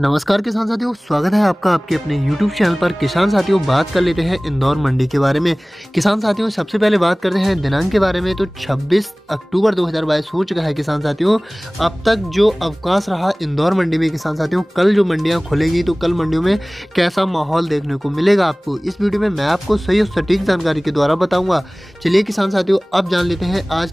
नमस्कार किसान साथियों, स्वागत है आपका आपके अपने YouTube चैनल पर। किसान साथियों, बात कर लेते हैं इंदौर मंडी के बारे में। किसान साथियों, सबसे पहले बात करते हैं दिनांक के बारे में। तो 26 अक्टूबर 2022 हो चुका है किसान साथियों। अब तक जो अवकाश रहा इंदौर मंडी में किसान साथियों, कल जो मंडियाँ खुलेंगी तो कल मंडियों में कैसा माहौल देखने को मिलेगा आपको, इस वीडियो में मैं आपको सही और सटीक जानकारी के द्वारा बताऊँगा। चलिए किसान साथियों, अब जान लेते हैं आज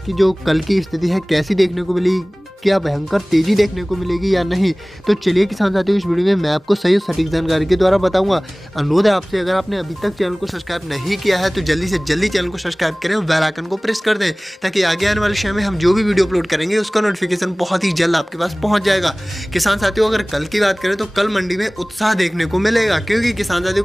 की जो कल की स्थिति है, कैसी देखने को मिली क्या भयंकर तेज़ी देखने को मिलेगी या नहीं? तो चलिए किसान साथियों, इस वीडियो में मैं आपको सही और सटीक जानकारी के द्वारा बताऊँगा। अनुरोध है आपसे, अगर आपने अभी तक चैनल को सब्सक्राइब नहीं किया है तो जल्दी से जल्दी चैनल को सब्सक्राइब करें और बेल आइकन को प्रेस कर दें, ताकि आगे आने वाले समय में हम जो भी वीडियो अपलोड करेंगे, उसका नोटिफिकेशन बहुत ही जल्द आपके पास पहुँच जाएगा। किसान साथियों, अगर कल की बात करें तो कल मंडी में उत्साह देखने को मिलेगा, क्योंकि किसान साथियों,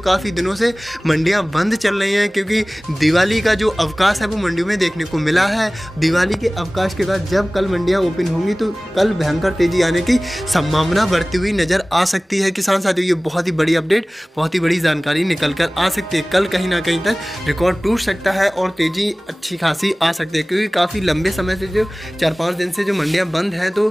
काफ़ी दिनों से मंडियाँ बंद चल रही हैं, क्योंकि दिवाली का जो अवकाश है, वो मंडियों में देखने को मिला है। दिवाली के अवकाश के बाद जब कल मंडियाँ ओपन होंगी तो कल भयंकर तेज़ी आने की संभावना बढ़ती हुई नज़र आ सकती है। किसान साथियों, ये बहुत ही बड़ी अपडेट बहुत ही बड़ी जानकारी निकल कर आ सकती है। कल कहीं ना कहीं तक रिकॉर्ड टूट सकता है और तेज़ी अच्छी खासी आ सकती है, क्योंकि काफ़ी लंबे समय से जो चार पाँच दिन से जो मंडियाँ बंद हैं तो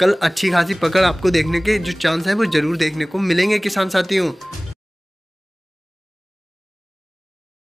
कल अच्छी खासी पकड़ आपको देखने के जो चांस है, वो ज़रूर देखने को मिलेंगे। किसान साथियों